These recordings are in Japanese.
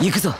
行くぞ。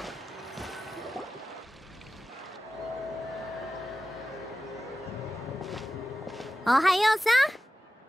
おはようさん。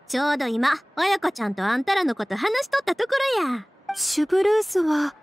ちょうど今綾子ちゃんとあんたらのこと話しとったところや。シュブルースは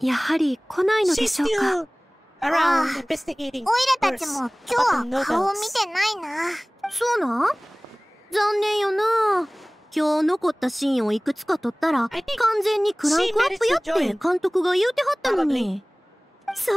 やはり来ないのでしょうか？ああ、オイラたちも今日は顔を見てないな。そうなん？残念よな今日残ったシーンをいくつか撮ったら完全にクランクアップやって監督が言うてはったのに。そう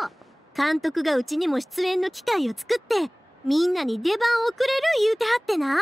そう。監督がうちにも出演の機会を作ってみんなに出番をくれる言うてはってな。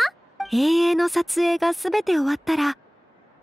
永遠の撮影が全て終わったら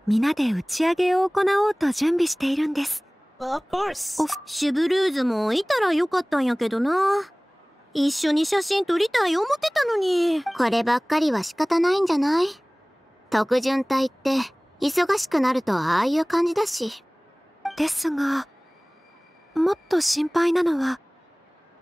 皆で打ち上げを行おうと準備しているんです。シュブルーズもいたらよかったんやけどな。一緒に写真撮りたい思ってたのに。こればっかりは仕方ないんじゃない？特順隊って忙しくなるとああいう感じだし。ですがもっと心配なのは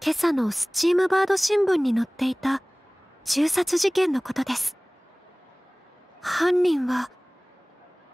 今朝のスチームバード新聞に載っていた銃殺事件のことです。犯人は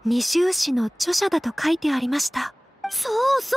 二重詩の著者だと書いてありました。そうそ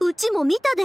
ううちも見たで。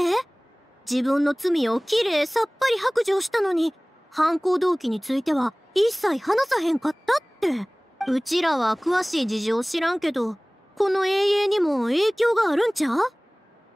自分の罪をきれいさっぱり白状したのに犯行動機については一切話さへんかったってうちらは詳しい事情知らんけどこの永遠にも影響があるんちゃう？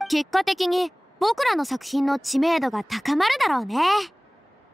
結果的に僕らの作品の知名度が高まるだろうね。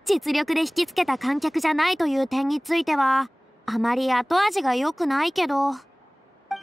実力で引きつけた観客じゃないという点についてはあまり後味が良くないけど。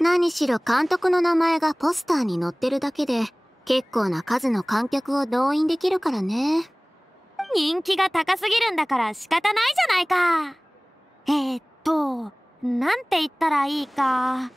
何しろ監督の名前がポスターに載ってるだけで結構な数の観客を動員できるからね。人気が高すぎるんだから仕方ないじゃないか。えー、っとなんて言ったらいいか。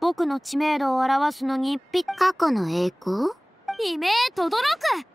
僕の知名度を表すのにぴ過去の栄光？悲鳴とどろく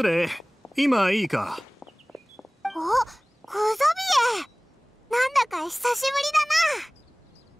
失礼。今いいか？おクザビエ。なんだか久しぶ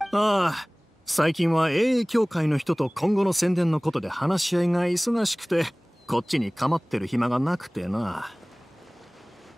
りだな。ああ最近は英英協会の人と今後の宣伝のことで話し合いが忙しくてこっちに構ってる暇がなくてな。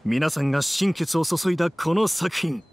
皆さんが心血を注いだこの作品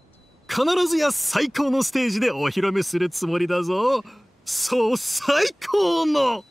必ずや最高のステージでお披露目するつもりだぞ。そう最高の。お？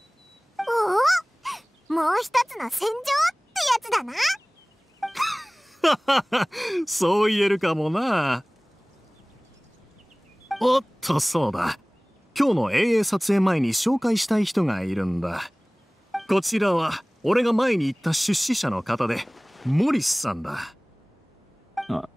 おもう一つの戦場って？やつだな。そう言えるかもな。おっとそうだ。今日の AA 撮影前に紹介したい人がいるんだ。こちらは俺が前に言った出資者の方でモリスさんだ。あ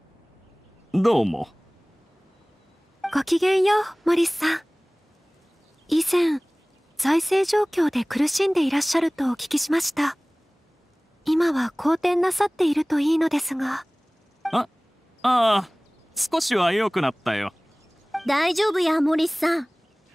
どうも。ごきげんようモリスさん。以前財政状況で苦しんでいらっしゃるとお聞きしました今は好転なさっているといいのですが。あああ少しは良くなったよ。大丈夫やモリスさん。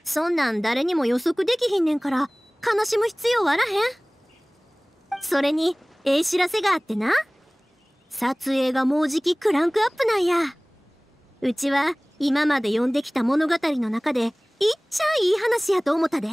そんなん誰にも予測できひんねんから悲しむ必要はあらへん。それにええ知らせがあってな。撮影がもうじきクランクアップなんや。うちは今まで読んできた物語の中でいっちゃいい話やと思ったで。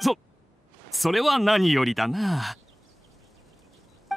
そそれは何よりだな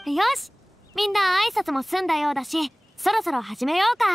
よし。みんな挨拶も済んだようだしそろそろ始めようか。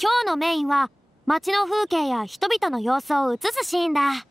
今日のメインは街の風景や人々の様子を映すシーンだ。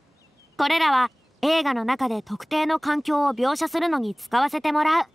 これらは映画の中で特定の環境を描写するのに使わせてもらう。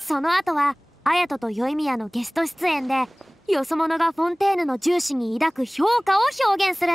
その後は綾人と宵宮のゲスト出演でよそ者がフォンテーヌの重視に抱く評価を表現する。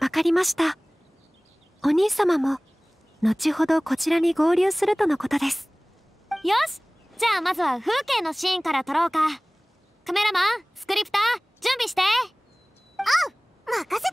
わかりました。お兄様も後ほどこちらに合流するとのことです。よし。じゃあまずは風景のシーンから撮ろうか。カメラマンスクリプター準備して。おう任せと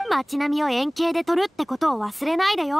け。街並みを円形で撮るってことを忘れないでよ。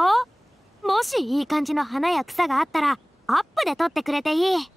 もしいい感じの花や草があったらアップで撮ってくれていい。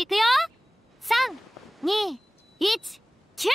いくよ。321キュー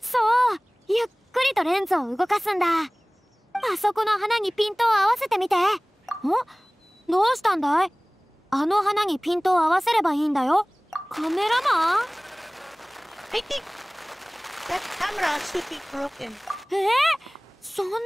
そうゆっくりとレンズを動かすんだあそこの花にピントを合わせてみて。どうしたんだい？あの花にピントを合わせればいいんだよ。カメラマン？I think that camera should be broken. え？ー、そんな？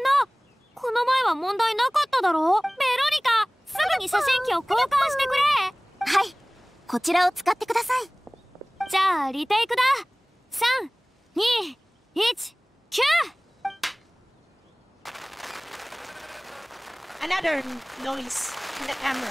この前は問題なかっただろ？ベロニカすぐに写真機を交換してくれ。はい。こちらを使ってください。じゃあリテイクだ。321 9 Another noise in the camera.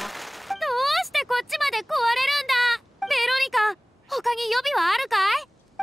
どうしてこっちまで壊れるんだ？ベロニカ他に予備はあるか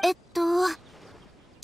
い？えっと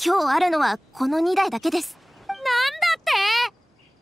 今日あるのはこの2台だけです。なんだって？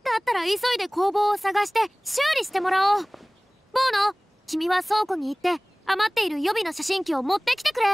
だったら急いで工房を探して修理してもらおう。ボーノ君は倉庫に行って余っている予備の写真機を持ってきてくれ。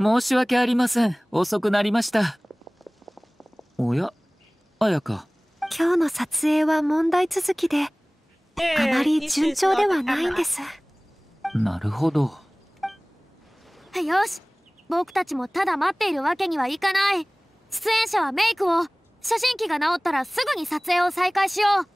申し訳ありません。遅くなりました。おや？綾香。今日の撮影は問題続きであまり順調ではないん.です。なるほど。よし。僕たちもただ待っているわけにはいかない。出演者はメイクを写真機が直ったらすぐに撮影を再開しよう。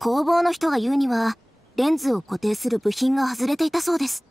工房の人が言うにはレンズを固定する部品が外れていたそうです。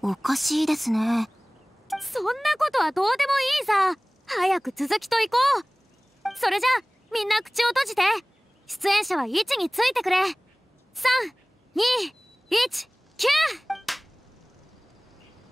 おかしいですねそんなことはどうでもいいさ。早く続きと行こう。それじゃあみんな口を閉じて。出演者は位置についてくれ。321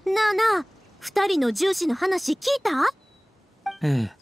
9なあなあ二人の重視の話聞いた？ええ。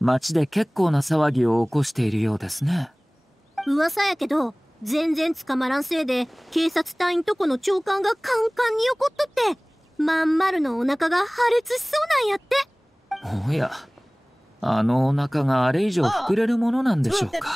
町で結構な騒ぎを起こしているようですね。噂やけど全然捕まらんせいで警察隊員とこの長官がカンカンに怒っとってまん丸のお腹が破裂しそうなんやって。おやあのお腹があれ以上膨れるものなんでしょうか.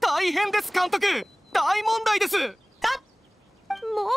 大変です監督。大問題です。も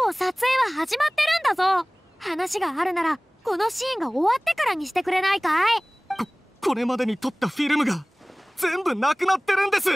う撮影は始まってるんだぞ。話があるならこのシーンが終わってからにしてくれないかい。これまでに撮ったフィルムが全部なくなってるんです。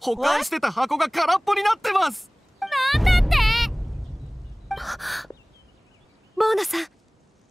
保管してた箱が空っぽになってます。ボーナさん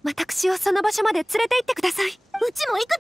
私をその場所まで連れて行ってください。うちも行くで。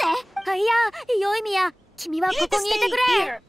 あいやよいみや君はここにいてくれ.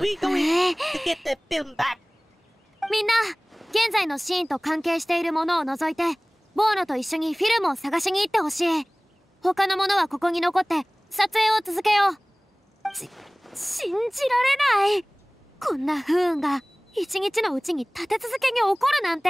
みんな現在のシーンと関係しているものを除いてボーノと一緒にフィルムを探しに行ってほしい。他のものはここに残って撮影を続けよう。し信じられない。こんな不運が一日のうちに立て続けに起こるなんて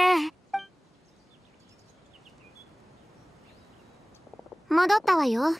戻ったわよ。どうだ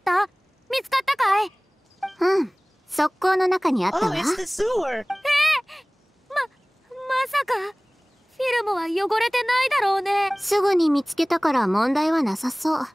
った？見つかったかい？うん。速攻の中にあった Oh, わ。it's the sewer. まさかフィルムは汚れてないだろうねすぐに見つけたから問題はなさそう。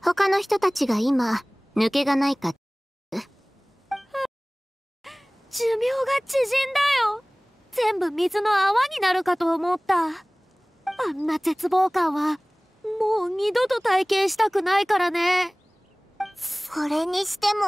他の人たちが今、抜けがないか寿命が縮んだよ全部水の泡になるかと思ったあんな絶望感はもう二度と体験したくないからね。それにしても、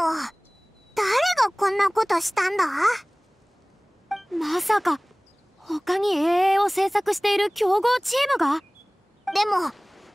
誰がこんなことしたんだ？まさか他に衛泳を制作している強豪チームが？でも、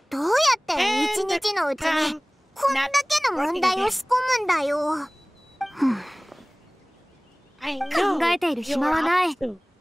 どうやって一日のうちに、こんだけの問題を仕込むんだよ？考えている暇はない.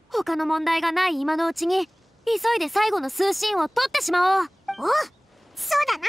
他の問題がない今のうちに急いで最後の数シーンを撮ってしまおうおそうだな。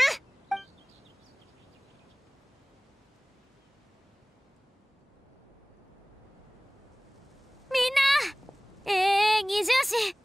みんな衛泳二重視こ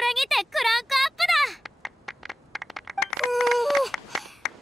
れにてクランクアップだ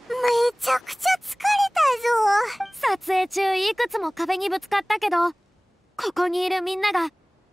めちゃくちゃ疲れたぞ。撮影中いくつも壁にぶつかったけどここにいるみんなが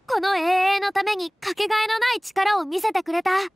この永遠のためにかけがえのない力を見せてくれた。本当によ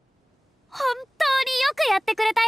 くやってくれたよ。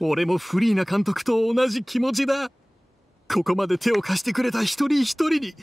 俺もフリーな監督と同じ気持ちだ。ここまで手を貸してくれた一人一人に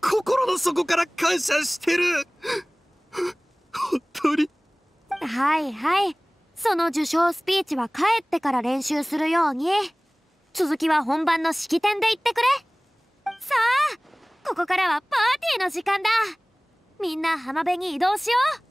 心の底から感謝してる。本当に。はいはい。その受賞スピーチは帰ってから練習するように。続きは本番の式典で言ってくれ。さあここからはパーティーの時間だみんな浜辺に移動しよう。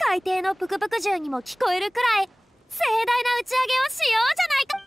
海底のプクプク獣にも聞こえるくらい盛大な打ち上げをしようじゃないか。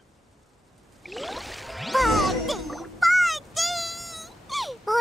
パーティーパーティー。ほら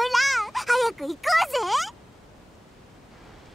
早く行こうぜ。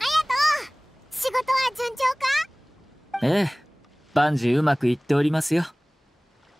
ありがとう仕事は順調か？ええ万事うまくいっておりますよ。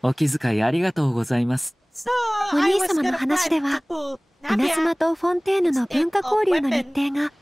お気遣いありがとうございます。お兄様の話では稲妻とフォンテーヌの文化交流の日程が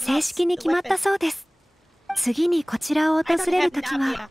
正式に決まったそうです。次にこちらを訪れるとき Nabia. は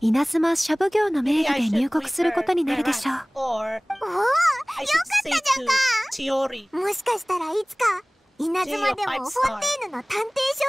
稲妻シャブ業の名義で入国することになるでしょう。refer her, or お I should say to Chiori おもしかしたらいつか稲妻でもフォンテーヌの探偵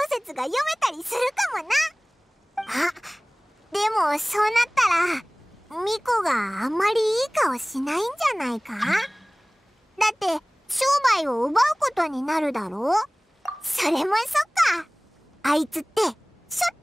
小説が読めたりするかもな。あでもそうなったらミコがあんまりいい顔しないんじゃないか？だって商売を奪うことになるだろう？それもそっか。あいつってしょっ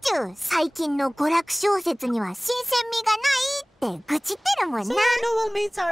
ちゅう最近の娯楽小説には新鮮味がないって愚痴ってるもんな。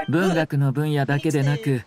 文学の分野だけでなく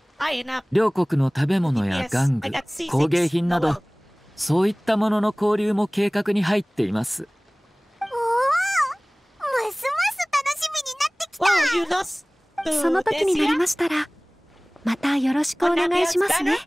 両国の食べ物や玩具 I got C6 工芸品などそういったものの交流も計画に入っています。おおますます楽しみになってきた。その時になり?ましたらまたよろしくお願いしますね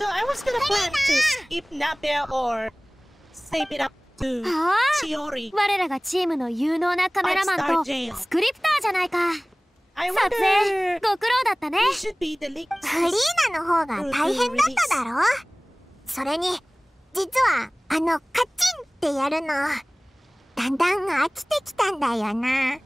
So I was gonna plan to skip Nabia or save it up to Chiori. 我らがチームの有能なカメラマンとスクリプターじゃないか。撮影ご苦労だったね。フリーナの方が大変だっただろ？それに実はあのカチンってやるのだんだん飽きてきたんだよな。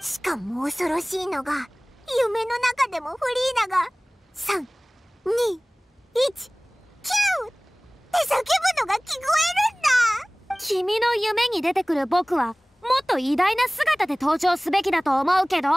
しかも恐ろしいのが夢の中でもフリーナが321キューって叫ぶのが聞こえるんだ君の夢に出てくる僕はもっと偉大な姿で登場すべきだと思うけど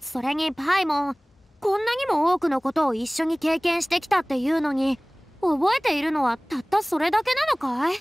それにパイモンこんなにも多くのことを一緒に経験してきたっていうのに覚えているのはたったそれだけなのかい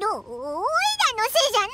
どおいらのせいじゃな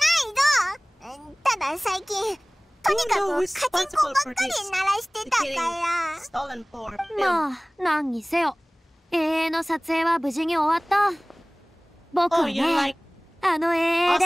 いぞただ最近とにかくカチンコばっかり鳴らしてたから。まあ何にせよ。永遠の撮影は無事に終わった。僕 Oh はねあの永遠で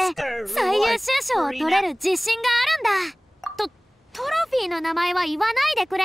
最優秀賞を取れる自信があるんだ。とトロフィーの名前は言わないでくれ。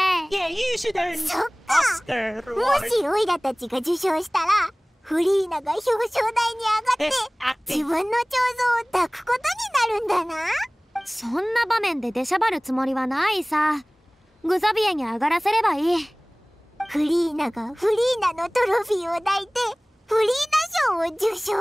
そっか。もしオイラたちが受賞したらフリーナが表彰台に上がって自分の彫像を抱くことになるんだなそんな場面で出しゃばるつもりはないさ。グザビエに上がらせればいい。フリーナがフリーナのトロフィーを抱いてフリーナ賞を受賞する。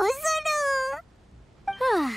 ふう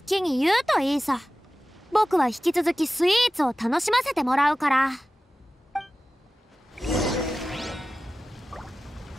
好きに言うといいさ。僕は引き続きスイーツを楽しませてもらうから。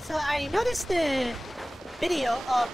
So I noticed the video of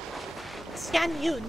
Xian Yun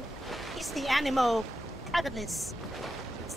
is the animal catalyst.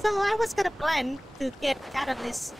So I was gonna plan to get catalyst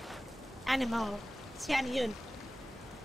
animal Xian Yun.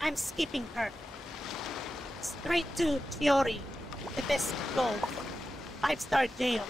I'm skipping her. Straight to Chiori, the best goal. Five star jail.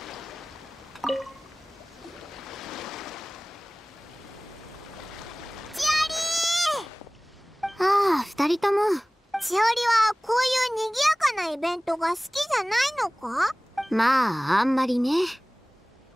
チアリーああ二人ともチオリはこういう賑やかなイベントが好きじゃないのかまああんまりね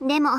でも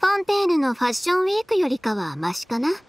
フォンテーヌのファッションウィークよりかはマシかな？ひひ。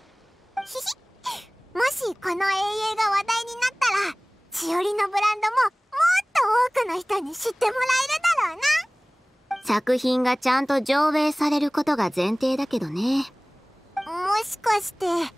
もしこの永遠が話題になったらチオリのブランドももっと多くの人に知ってもらえるだろうな。作品がちゃんと上映されることが前提だけどね。もしかしてあの事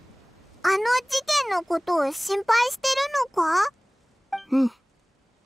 件のことを心配してるのか？うん。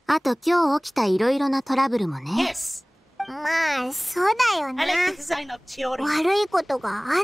あと今日起きた色々なトラブルもね。Yes! まあそうだよな.悪いことがあんないっ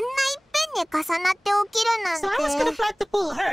ぺんに重なって起きるなん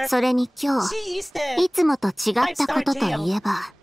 て.それに今日いつもと違ったことといえば。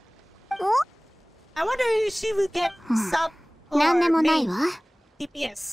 sub 何でもないわ.と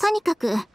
にかくフィ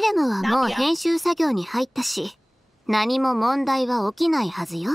ルムはもう.編集作業に入ったし何も問題は起きないはずよ。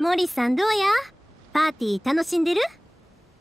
モリさんどうや？パーティー楽しんでる？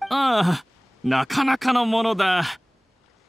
ああなかなかのものだ。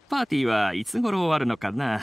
パーティーはいつ頃終わるのかな？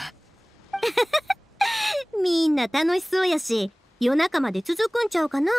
みんな楽しそうやし夜中まで続くんちゃうかな？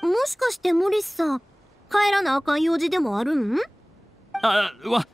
もしかしてモリスさん帰らなあかん用事でもあるん？あわ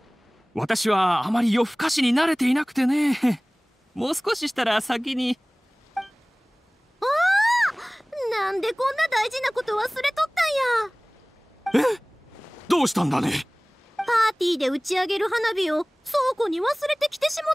私はあまり夜更かしに慣れていなくてね。もう少ししたら先に。ああなんでこんな大事なこと忘れとったんや？え？どうしたんだね？パーティーで打ち上げる花火を倉庫に忘れてきてしも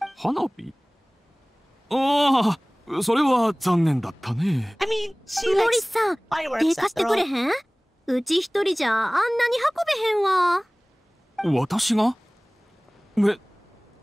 たんや。花火？ああそれは残念だったね。She モリスさん手貸してくれ.へん？うち一人じゃあんなに運べへんわ。私が？べ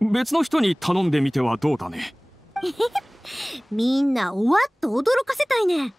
別の人に頼んでみてはどうだね。みんなおわっと驚かせたいね。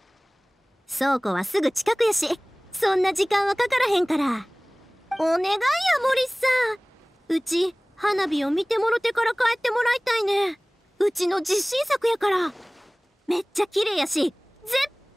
倉庫はすぐ近くやしそんな時間はかからへんからお願いやモリスさん。うち花火を見てもろてから帰ってもらいたいね。うちの実習作やから。めっちゃ綺麗やし絶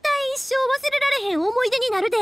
対一生忘れられへん思い出になるで。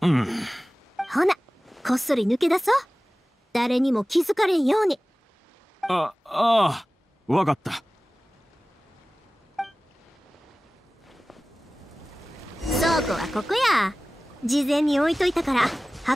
うん。ほなこっそり抜け出そう。誰にも気づかれんように。あああわかった。倉庫はここや事前に置いといたから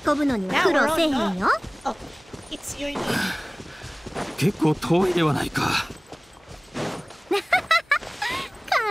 運ぶのには苦労せえへんよ。結構遠いではないか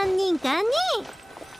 堪忍堪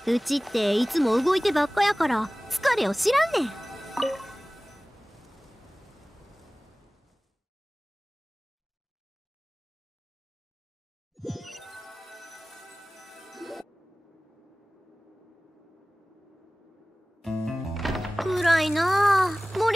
忍うちっていつも動いてばっかやから疲れを知らんねん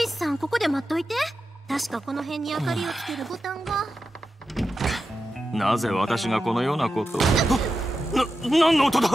さんここで待っといて。確かこの辺に明かりをつけるボタンが。なぜ私がこのようなことを。な何の音だ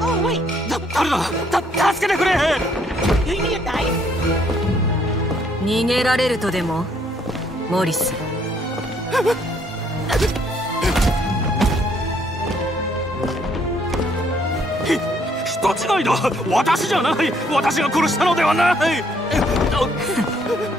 ？Oh, wait. 誰だた助けてくれ?逃げられるとでも？モリス人違いだ。私じゃない。私が殺したのではない。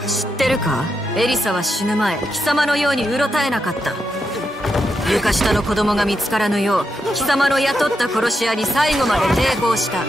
知ってるか？エリサは死ぬ前貴様のようにうろたえなかった。床下の子供が見つからぬよう貴様の雇った殺し屋に最後まで抵抗した。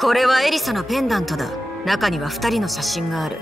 これはエリサのペンダントだ。中には2人の写真がある。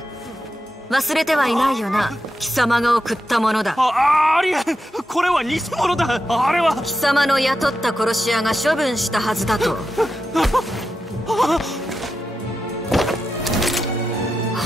忘れてはいないよな。貴様が送ったものだ。あありえんこれは偽物だ。あれは。貴様の雇った殺し屋が処分したはずだと。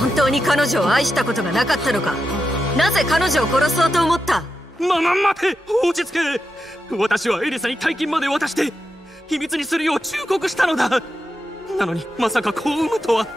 本当に彼女を愛したことがなかったのか？なぜ彼女を殺そうと思った？ま、ま、待て。落ち着け。私はエリサに大金まで渡して秘密にするよう忠告したのだ。なのにまさかこう産むとは。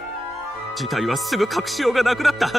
事態はすぐ隠しようがなくなった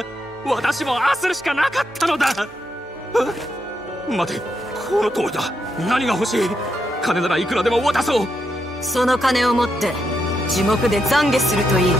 私もああするしかなかったのだ。あ待てこの通りだ。何が欲しい？金ならいくらでも渡そう。その金を持って地獄で懺悔するといい。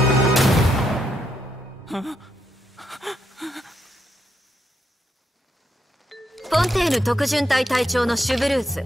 ポンテーヌ特巡隊隊長のシュブルーズ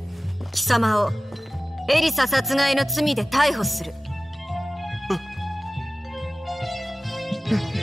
貴様をエリサ殺害の罪で逮捕する。お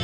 お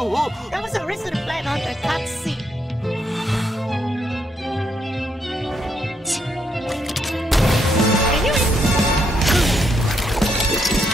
That was a reason to plan on the cutscene.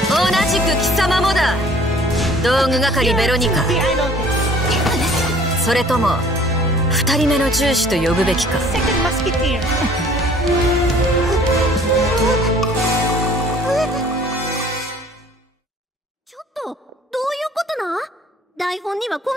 同じく貴様もだ道具係ベロニカ.それとも二人目の銃士と呼ぶべきか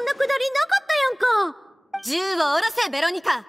んなくだりなかったやんか。銃を下ろせベロニカ。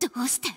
どうして？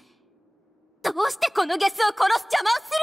どうしてこのゲスを殺す邪魔をする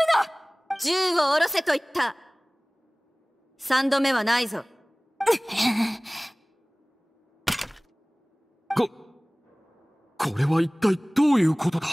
の？銃を下ろせと言った。三度目はないぞ。ここれは一体どういうことだ？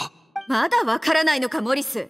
まだわからないのかモリス。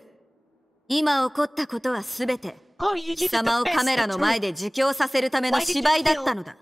今起こったことは全て。Oh, 貴様をカメラの前.で自供させるための芝居だったのだ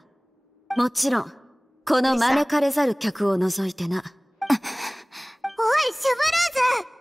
もちろんこの招かれざる客を除いてな。おいシュブルーズ。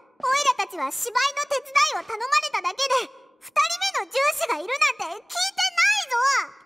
らたちは芝居の手伝いを頼まれただけで二人目の従士がいるなんて聞いてない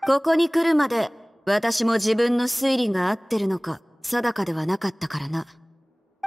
ぞ。ここに来るまで私も自分の推理が合ってるのか定かではなかったからな。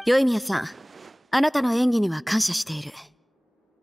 よい宮さんあなたの演技には感謝している。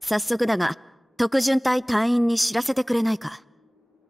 早速だが特巡隊隊員に知らせてくれないか。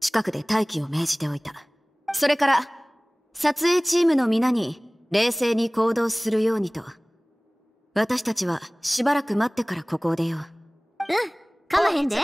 近くで待機を命じておいたそれから撮影チームの皆に冷静に行動するようにと。私たちはしばらく待ってからここを出よう。うんかまへんで。Oh.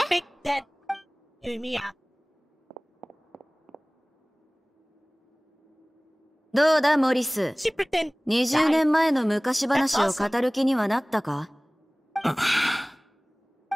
どうだモリス？She pretend 20年前の昔話を語る気にはなったか？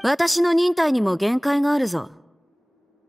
私の忍耐にも限界があるぞ。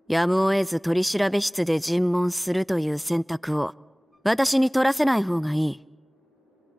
やむを得ず取調べ室で尋問するという選択を私に取らせない方がいい。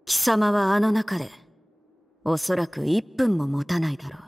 貴様はあの中で、おそらく1分も持たないだろう。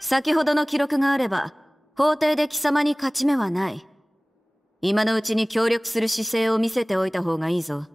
先ほどの記録があれば、法廷で貴様に勝ち目はない。今のうちに協力する姿勢を見せておいた方がいいぞ。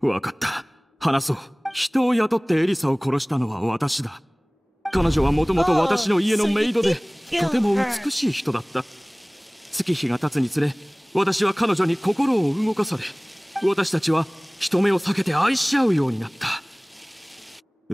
わかった話そう人を雇ってエリサを殺したのは私だ彼女はもともと私の家のメイドでとても美しい人だった。月日が経つにつれ私は彼女に心を動かされ私たちは人目を避けて愛し合うようになった。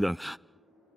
だが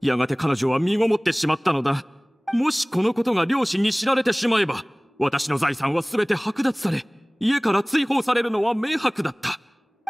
やがて彼女は身ごもってしまったのだ。もしこのことが両親に知られてしまえば私の財産は全て剥奪され家から追放されるのは明白だった。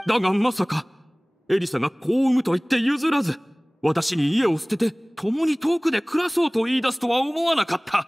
だがまさかエリサが子を産むと言って譲らず私に家を捨てて共に遠くで暮らそうと言い出すとは思わなかった。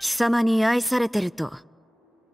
貴様に愛されてると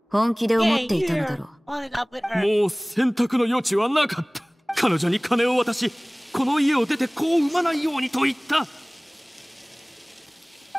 本気で思っていたのだろう.もう選択の余地はなかった。彼女に金を渡しこの家を出て子を産まないようにと言った。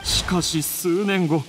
しかし数年後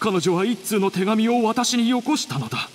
彼女は一通の手紙を私によこしたのだ。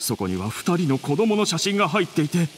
そこには二人の子供の写真が入っていて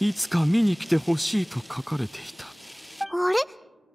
いつか見に来てほしいと書かれていたあれ？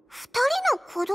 二人の子供？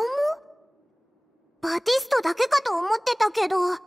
バティストだけかと思ってたけど。あ？も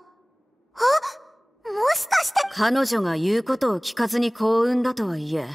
しかして。彼女が言うことを聞かずに子を産んだとはいえ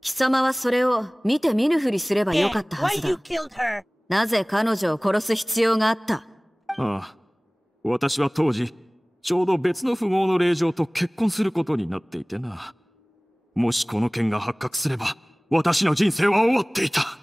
貴様はそれを見て見ぬふりすればよかったはずだ?なぜ彼女を殺す必要があった？ああ。私は当時ちょうど別の富豪の令嬢と結婚することになっていてな。もしこの件が発覚すれば私の人生は終わっていた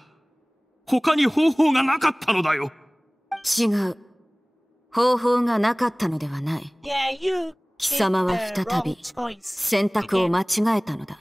他に方法がなかったのだよ。違う。方法がなかったのではない。貴様は再び.選択を間違えたのだ。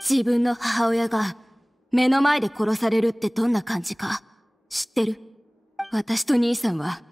自分の母親が目の前で殺されるってどんな感じか知ってる？私と兄さんは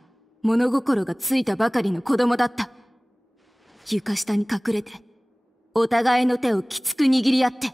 物心がついたばかりの子供だった。床下に隠れてお互いの手をきつく握り合って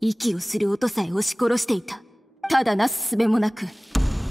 息をする音さえ押し殺していた。ただなすすべもなく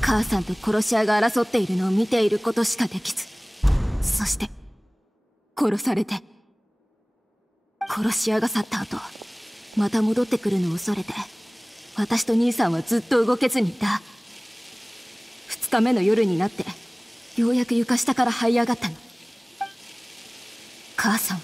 母さんと殺し屋が争っているのを見ていることしかできず。そして殺されて殺し屋が去った後また戻ってくるのを恐れて私と兄さんはずっと動けずにいた。二日目の夜になってようやく床下から這い上がったの。母さんは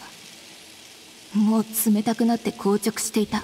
もう冷たくなって硬直していた。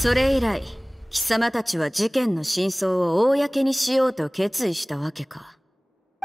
それ以来貴様たちは事件の真相を公にしようと決意したわけか。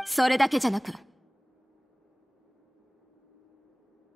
それだけじゃなく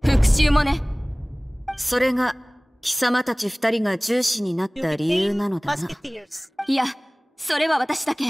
復讐もね。それが貴様たち二人が重視になった理由なのだな.いやそれは私だけ。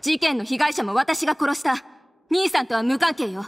事件の被害者も私が殺した。兄さんとは無関係よ。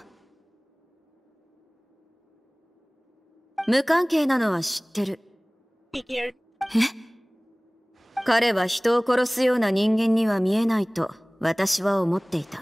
無関係なのは知ってる Figured 彼は人を殺すような人間には見えないと私は思っていた。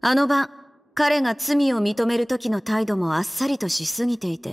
あの晩彼が罪を認める時の態度もあっさりとしすぎていて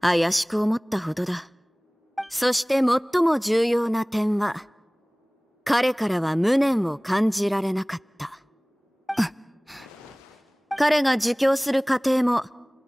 怪しく思ったほどだ。そして最も重要な点は彼からは無念を感じられなかった。彼が自供する過程も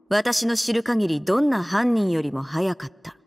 私の知る限りどんな犯人よりも早かった。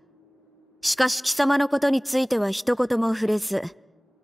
しかし貴様のことについては一言も触れず、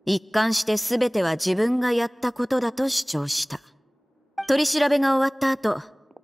一貫して全ては自分がやったことだと主張した。取り調べが終わった後、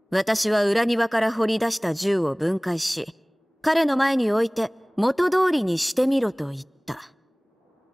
私は裏庭から掘り出した銃を分解し、彼の前に置いて元通りにしてみろと言った。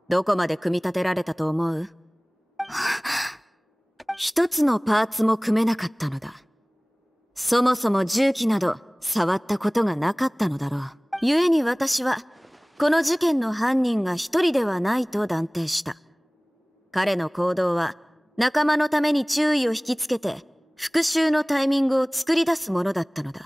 どこまで組み立てられたと思う？一つのパーツも組めなかったのだそもそも重機など触ったことがなかったのだろう故に私はこの事件の犯人が一人ではないと断定した。彼の行動は仲間のために注意を引きつけて復讐のタイミングを作り出すものだったのだ。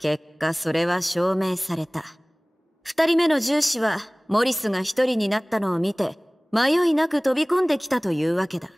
結果それは証明された。二人目の重視はモリスが一人になったのを見て迷いなく飛び込んできたというわけだ。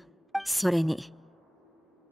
それに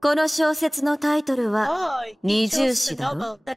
この小説のタイトルは二重視だろ？でも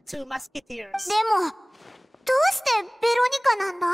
してベロニカなんだ？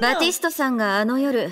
バティストさんがあの夜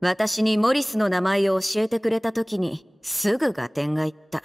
私にモリスの名前を教えてくれた時にすぐ合点がいった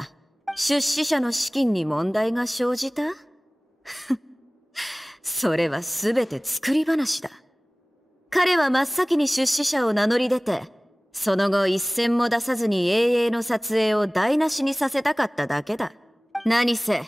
出資者の資金に問題が生じた？それは全て作り話だ。彼は真っ先に出資者を名乗り出てその後一銭も出さずに永遠の撮影を台無しにさせたかっただけだ。何せ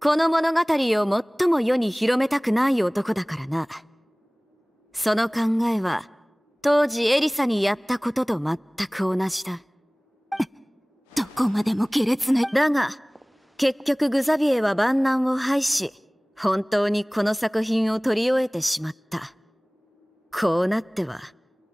この物語を最も世に広めたくない男だからな。その考えは当時エリサにやったことと全く同じだ。どこまでも下劣なだが結局グザビエは万難を排し本当にこの作品を取り終えてしまった。こうなっては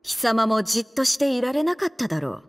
貴様もじっとしていられなかっただろう。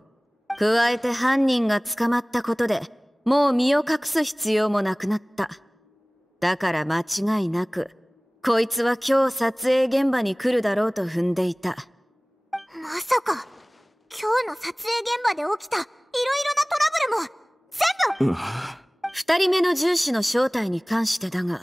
加えて犯人が捕まったことでもう身を隠す必要もなくなっただから間違いなくこいつは今日撮影現場に来るだろうと踏んでいた。まさか今日の撮影現場で起きたいろいろなトラブルも全部！二人目の重視の正体に関してだが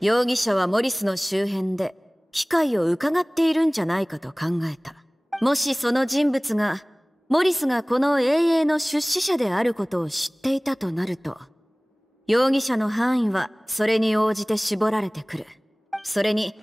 容疑者はモリスの周辺で機会を伺っているんじゃないかと考えた。もしその人物がモリスがこの永遠の出資者であることを知っていたとなると容疑者の範囲はそれに応じて絞られてくる。それに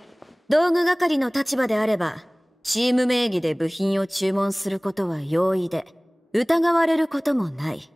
道具係の立場であればチーム名義で部品を注文することは容易で疑われることもない。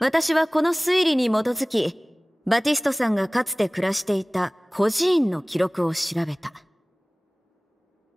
私はこの推理に基づきバティストさんがかつて暮らしていた孤児院の記録を調べた。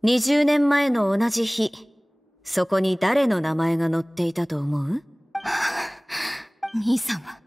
20年前の同じ日そこに誰の名前が載っていたと思う？兄さんは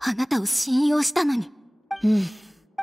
あなたを信用したのに。うん。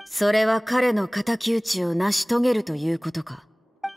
それは彼の敵討ちを成し遂げるということか。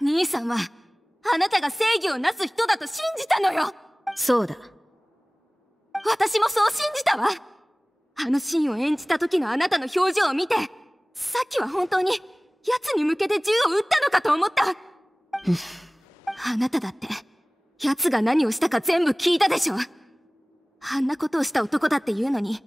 兄さんはあなたが正義をなす人だと信じたのよ。そうだ。私もそう信じたわ。あのシーンを演じた時のあなたの表情を見てさっきは本当に奴に向けて銃を撃ったのかと思った。あなただって奴が何をしたか全部聞いたでしょ。あんなことをした男だって言うのに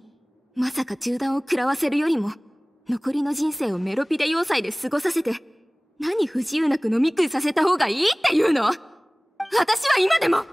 まさか銃弾を食らわせるよりも残りの人生をメロピデ要塞で過ごさせて何不自由なく飲み食いさせた方がいいって言うの？私は今でも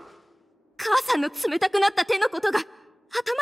母さんの冷たくなった手のことが頭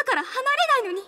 から離れないのに。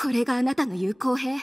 これがあなたの言う公平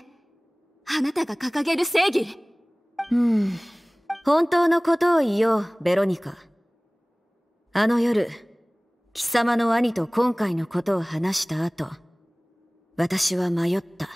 あなたが掲げる正義。うん。本当のことを言おうベロニカ。あの夜貴様の兄と今回のことを話した後私は迷った。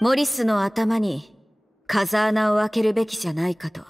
モリスの頭に風穴を開けるべきじゃないかと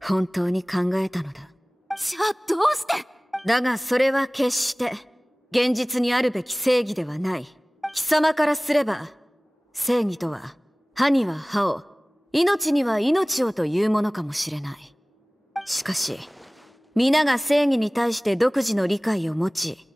本当に考えたのだ。じゃあどうして？だがそれは決して現実にあるべき正義ではない。貴様からすれば正義とは歯には歯を命には命をというものかもしれない。しかし皆が正義に対して独自の理解を持ち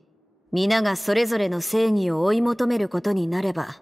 皆がそれぞれの正義を追い求めることになれば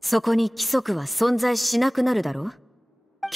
そこに規則は存在しなくなるだろう。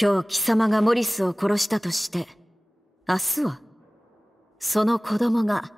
今日貴様がモリスを殺したとして明日はその子供が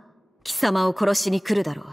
貴様を殺しに来るだろう。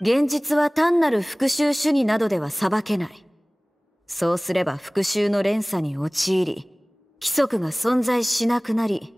現実は単なる復讐主義などでは裁けない。そうすれば復讐の連鎖に陥り規則が存在しなくなり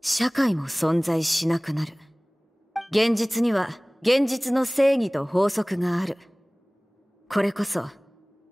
社会も存在しなくなる。現実には現実の正義と法則がある。これこそ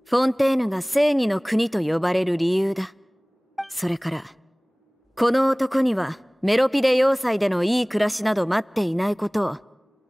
フォンテーヌが正義の国と呼ばれる理由だ。それからこの男にはメロピデ要塞でのいい暮らしなど待っていないことを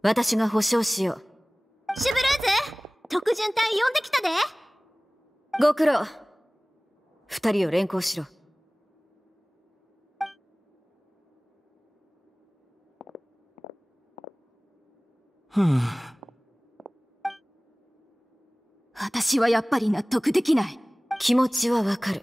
私が保証しよう。シュブルーズ特巡隊呼んできたで。ご苦労。二人を連行しろ私はやっぱり納得できない。気持ちはわかる。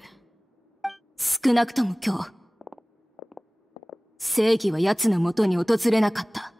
少なくとも今日正義は奴の元に訪れなかった。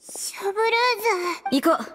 シュブルーズ行こう。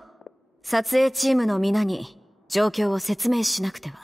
撮影チームの皆に状況を説明しなくては。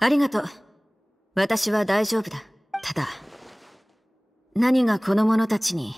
ありがとう。私は大丈夫だ。ただ何がこの者たちに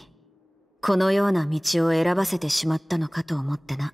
このような道を選ばせてしまったのかと思ってな。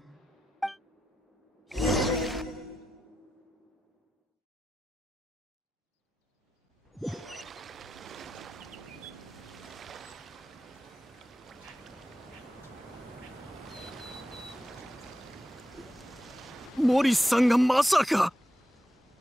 モリスさんがまさか、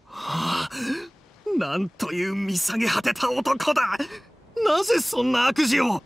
はあ、なんという見下げ果てた男だ。なぜそんな悪事を。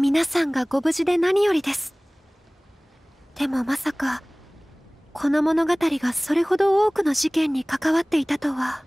皆さんがご無事で何よりです。でもまさかこの物語がそれほど多くの事件に関わっていたとは。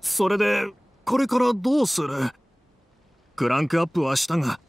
それでこれからどうする？クランクアップはしたが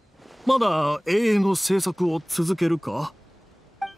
まだ永遠の制作を続けるか？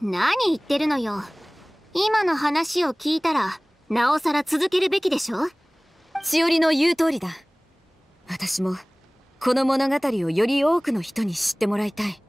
何言ってるのよ。今の話を聞いたらなおさら続けるべきでしょ？しおりの言う通りだ。私もこの物語をより多くの人に知ってもらいたい。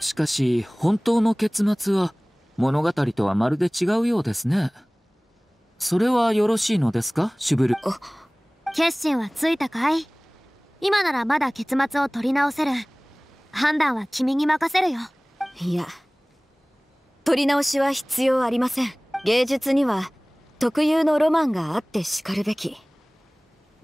しかし本当の結末は物語とはまるで違うようですね。それはよろしいのですか？シュブル。決心はついたかい？今ならまだ結末を取り直せる。判断は君に任せるよ。いや取り直しは必要ありません。芸術には特有のロマンがあってしかるべき。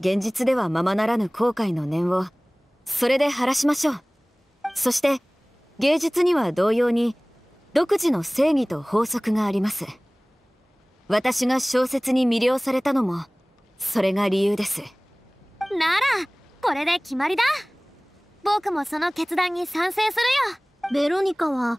現実ではままならぬ後悔の念をそれで晴らしましょう。そして芸術には同様に独自の正義と法則があります。私が小説に魅了されたのもそれが理由です。ならこれで決まりだ。僕もその決断に賛成するよ。ベロニカは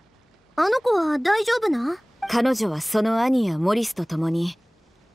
あの子は大丈夫な？彼女はその兄やモリスと共に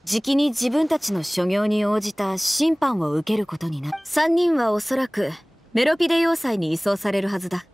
じきに自分たちの所業に応じた審判を受けることになる3人はおそらくメロピデ要塞に移送されるはずだ。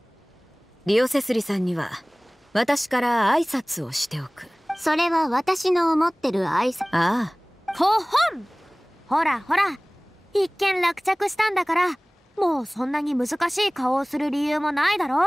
リオセスリさんには私から挨拶をしておく。それは私の思ってる挨拶。ああ。ほほん。ほらほら。一見落着したんだから。もうそんなに難しい顔をする理由もないだろ。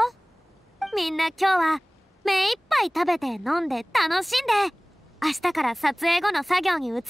みんな今日は目いっぱい食べて飲んで楽しんで。明日から撮影後の作業に移ろう。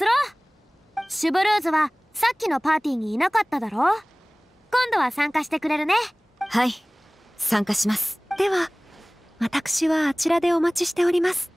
シュブルーズはさっきのパーティーにいなかっただろ今度は参加してくれるね。はい。参加します。では私はあちらでお待ちしております。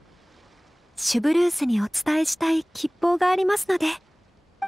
シュブルースにお伝えしたい吉報がありますので。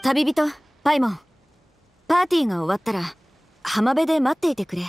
旅人パイモン。パーティーが終わったら浜辺で待っていてくれ。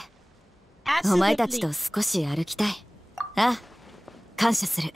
お前たちと少し歩きたい。ああ感謝する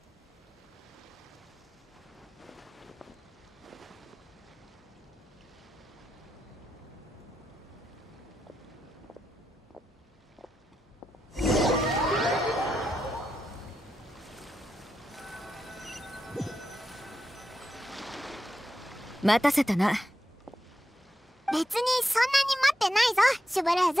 待たせたな。別にそんなに待ってないぞシュブルーズ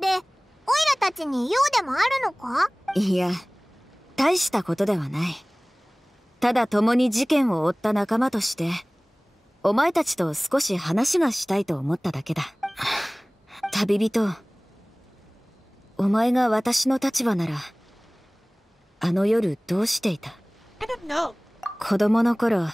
でオイラたちに用でもあるのか？いや大したことではない。ただ共に事件を追った仲間としてお前たちと少し話がしたいと思っただけだ。旅人お前が私の立場ならあの夜どうしていた？子供の頃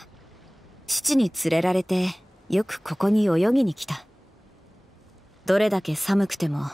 父に連れられてよくここに泳ぎに来た。どれだけ寒くても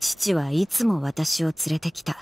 父はいつも私を連れてきた。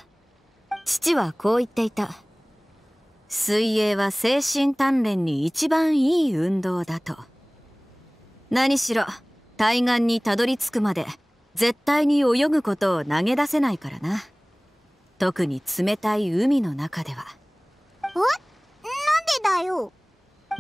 父はこう言っていた。水泳は精神鍛錬に一番いい運動だと。何しろ対岸にたどり着くまで絶対に泳ぐことを投げ出せないからな。特に冷たい海の中では。えなんでだよ。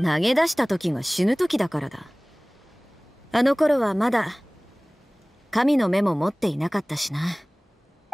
投げ出した時が死ぬ時だからだ。あの頃はまだ神の目も持っていなかったしな。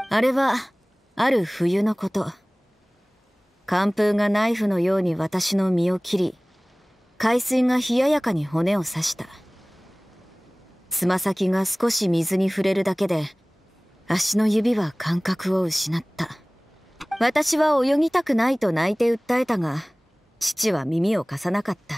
あれはある冬のこと。寒風がナイフのように私の身を切り海水が冷ややかに骨を刺した。つま先が少し水に触れるだけで足の指は感覚を失った。私は泳ぎたくないと泣いて訴えたが父は耳を貸さなかった。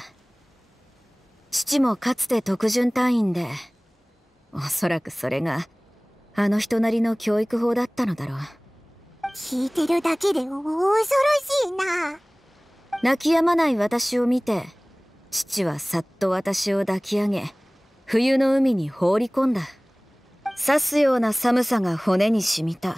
父もかつて特巡隊員でおそらくそれがあの人なりの教育法だったのだろう。聞いてるだけで恐ろしいな。泣き止まない私を見て父はさっと私を抱き上げ冬の海に放り込んだ。刺すような寒さが骨に染みた。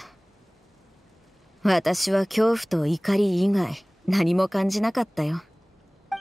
私は恐怖と怒り以外何も感じなかったよ。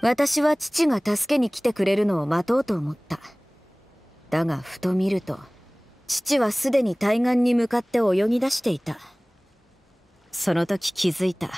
私は父が助けに来てくれるのを待とうと思った。だがふと見ると父はすでに対岸に向かって泳ぎ出していた。その時気づいた。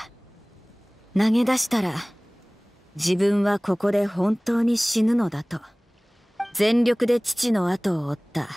投げ出したら自分はここで本当に死ぬのだと。全力で父の後を追った。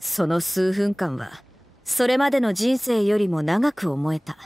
その数分間はそれまでの人生よりも長く思えた。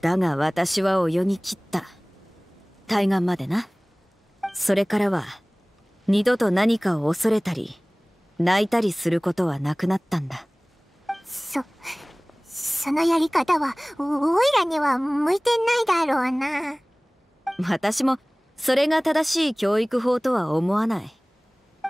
だが私は泳ぎ切った。対岸までな。それからは二度と何かを恐れたり泣いたりすることはなくなったんだ。そそのやり方はおいらには向いてないだろうな。私もそれが正しい教育法とは思わない。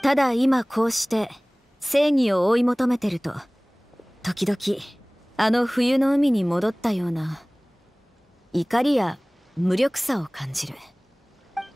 ただ今こうして正義を追い求めてると時々あの冬の海に戻ったような怒りや無力さを感じる。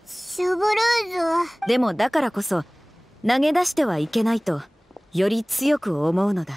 シュブルーズでもだからこそ投げ出してはいけないとより強く思うのだ。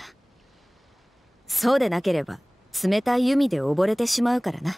そうでなければ冷たい海で溺れてしまうからな。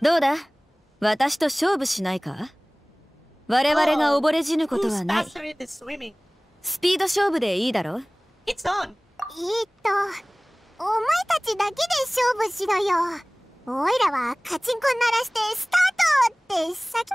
どうだ？私と勝負しないか？我々が溺れ死ぬことはない。スピード勝負でいいだろ？えっとお前たちだけで勝負しろよおいらはカチンコ鳴らしてスタートって先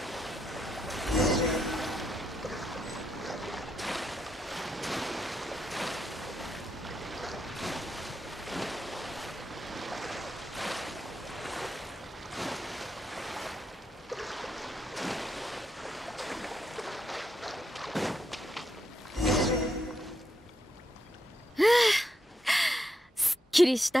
きりした。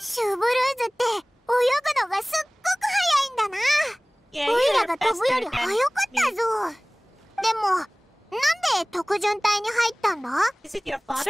シュブルーズって泳ぐのがすっごく速いんだな。オイラが飛ぶより速かったぞ。でもなんで特巡隊に入ったんだ？父親の影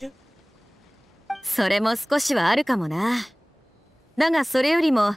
響か？それも少しはあるかもな。だがそれよりも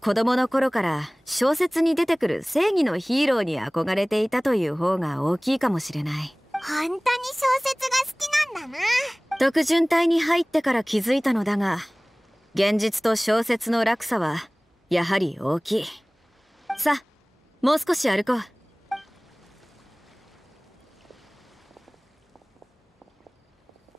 子供の頃から小説に出てくる正義のヒーローに憧れていたという方が大きいかもしれない。本当に小説が好きなんだな特巡隊に入ってから気づいたのだが現実と小説の落差はやはり大きい。さあもう少し歩こう。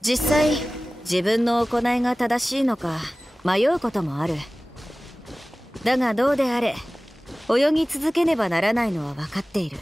実際自分の行いが正しいのか迷うこともある。だがどうであれ泳ぎ続けねばならないのは分かっている。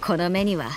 この目には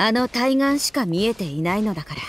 あの対岸しか見えていないのだから。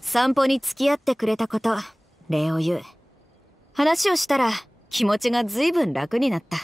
散歩に付き合ってくれたこと礼を言う。話をしたら気持ちがずいぶん楽になった.あ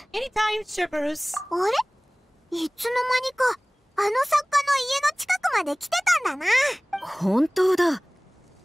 れ？いつの間にかあの作家の家の近くまで来てたんだな。本当だ。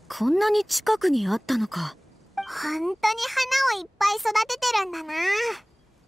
こんなに近くにあったのか。本当に花をいっぱい育ててるんだな。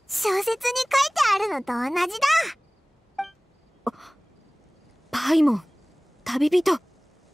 小説に書いてあるのと同じだ。パイモン旅人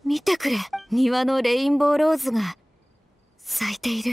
見てくれ。庭のレインボーローズが咲いている